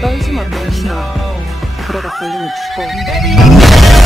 떨지마 병신아 그러다 걸리면 죽어.